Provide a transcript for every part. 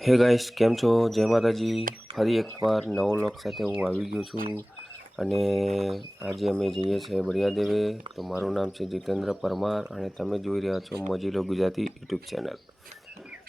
હે ગાઈસ, કેમ છો? જય માતાજી. ફરી એકવાર નવો લોક સાથે હું આવી ગયો છું અને આજે અમે જઈએ છીએ બળિયાદેવે. તો મારું નામ છે જીતેન્દ્ર પરમાર અને તમે જોઈ રહ્યા છો મોજીલો ગુજરાતી યુટ્યુબ ચેનલ.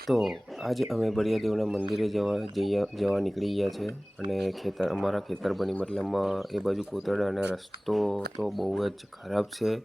તો આજે અમે બળિયાદેવના મંદિરે જવા જઈએ જવા નીકળી ગયા છે અને ખેતર, અમારા ખેતર બની મતલબમાં એ બાજુ કોતરડા અને રસ્તો તો બહુ જ ખરાબ છે.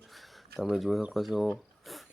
તમે જોઈ શકો છો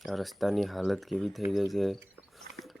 આ રસ્તાની હાલત કેવી થઈ ગઈ છે.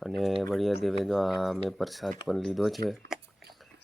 અને બળિયા દેવેનો આ મેં પ્રસાદ પણ લીધો છે.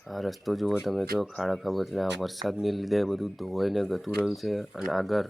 આ રસ્તો જુઓ તમે તો ખાડા ખબર એટલે આ વરસાદને લીધે બધું ધોવાઈને ગતું રહ્યું છે અને આગળ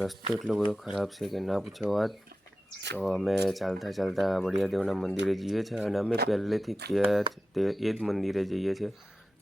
રસ્તો એટલો બધો ખરાબ છે કે ના પૂછો વાત. તો અમે ચાલતા ચાલતા બળિયાદેવના મંદિરે જઈએ છીએ અને અમે પહેલેથી ત્યાં તે એ જ મંદિરે જઈએ છીએ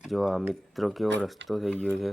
જો આ મિત્રો કેવો રસ્તો થઈ ગયો છે.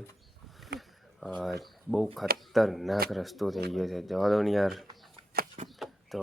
બહુ ખતરનાક રસ્તો થઈ ગયો છે. જવા દો ને યાર. તો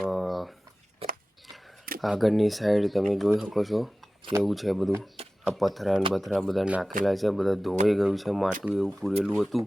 આગળની સાઈડ તમે જોઈ શકો છો કેવું છે બધું. આ પથરા ને બથરા બધા નાખેલા છે, બધા ધોવાઈ ગયું છે, માટું એવું પૂરેલું હતું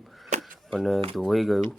પણ ધોવાઈ ગયું.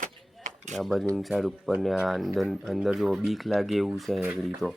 આ બાજુની સાઈડ ઉપર ને આ અંદર અંદર જો બીક લાગે એવું છે આગળ તો.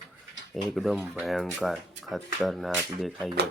એકદમ ભયંકર, ખતરનાક દેખાય છે.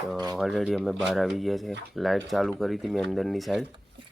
તો ઓલરેડી અમે બહાર આવી ગયા છે. લાઇટ ચાલુ કરી હતી મેં અંદરની સાઈડ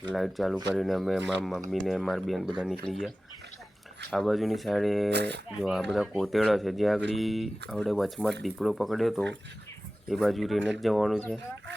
લાઇટ ચાલુ કરીને અમે મારા મમ્મીને, મારી બેન બધા નીકળી ગયા. આ બાજુની સાઈડે જો આ બધા કોતેડા છે જ્યાં આગળ આપણે વચમાં દીપડો પકડ્યો હતો એ બાજુ રહીને જ જવાનું છે.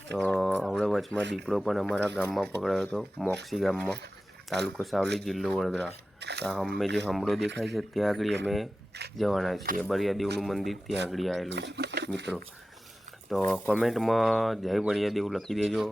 તો આપણે વચમાં દીપડો પણ અમારા ગામમાં પકડાયો હતો, મોક્ષી ગામમાં, તાલુકો સાવલી જિલ્લો વડોદરા. તો અમે જે હમળો દેખાય છે, ત્યાં આગળ અમે જવાના છીએ. બરિયાદેવનું મંદિર ત્યાં આગળ આવેલું છે, મિત્રો. તો કોમેન્ટમાં જય બળિયાદેવ લખી દેજો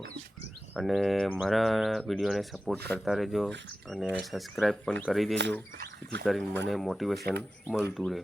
અને મારા વિડીયોને સપોર્ટ કરતા રહેજો અને સબસ્ક્રાઈબ પણ કરી દેજો, જેથી કરીને મને મોટિવેશન મળતું રહે.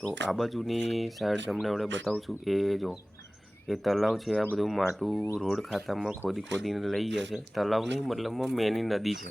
તો આ બાજુની સાઈડ તમને આપણે બતાવું છું, એ જો, એ તલાવ છે, આ બધું માટું રોડ ખાતામાં ખોદી ખોદીને લઈ ગયા છે. તલાવ નહીં મતલબમાં મેની નદી છે.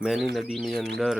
મેની નદીની અંદર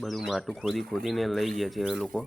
બધું માટું ખોદી ખોદીને લઈ ગયા છે એ લોકો.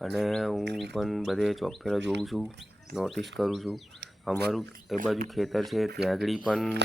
અને હું પણ બધે ચોફેરા જોઉં છું. નોટિસ કરું છું. અમારું એ બાજુ ખેતર છે, ત્યાં આગળ પણ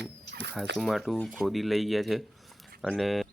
ખાસું માટું ખોદી લઈ ગયા છે. અને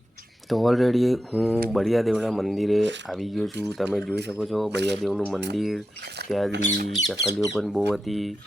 તો ઓલરેડી હું બળિયાદેવના મંદિરે આવી ગયો છું. તમે જોઈ શકો છો બળિયાદેવનું મંદિર, ત્યાં આગળ ચકલીઓ પણ બહુ હતી.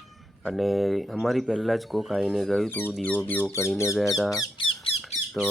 અને અમારી પહેલાં જ કોક આવીને ગયું હતું, દીવો બીવો કરીને ગયા હતા. તો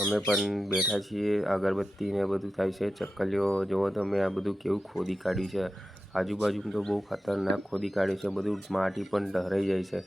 અમે પણ બેઠા છીએ અગરબત્તી ને બધું થાય છે, ચકલીઓ, જુઓ તમે આ બધું કેવું ખોદી કાઢ્યું છે. આજુબાજુમાં તો બહુ ખતરનાક ખોદી કાઢ્યું છે, બધું માટી પણ ઢહરાઈ જાય છે.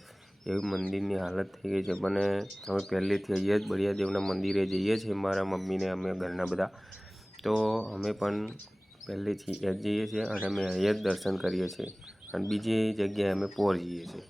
એવી મંદિરની હાલત થઈ ગઈ છે. મને, અમે પહેલેથી અહીંયા જ બળિયાદેવના મંદિરે જઈએ છીએ, મારા મમ્મીને, અમે ઘરના બધા. તો અમે પણ પહેલેથી અહીંયા જ જઈએ છીએ અને અમે અહીંયા જ દર્શન કરીએ છીએ. અને બીજી જગ્યાએ અમે પોર જઈએ છીએ.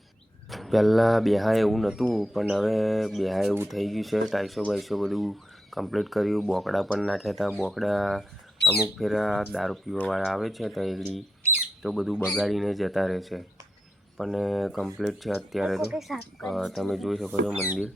પહેલાં બેહા એવું નહોતું, પણ હવે બેહા એવું થઈ ગયું છે. ટાઈસો બાઈસો બધું કમ્પ્લીટ કર્યું. બોકડા પણ નાખ્યા હતા. બોકડા અમુક ફેરા દારૂ પીવાવાળા આવે છે ત્યાં તો બધું બગાડીને જતા રહે છે. પણ કમ્પ્લીટ છે અત્યારે તો. તમે જોઈ શકો છો મંદિર.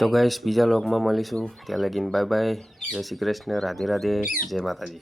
તો ગાઈશ બીજા લોકમાં મળીશું. ત્યાં લગીને બાય બાય જય શ્રી કૃષ્ણ. રાધે રાધે. જય માતાજી.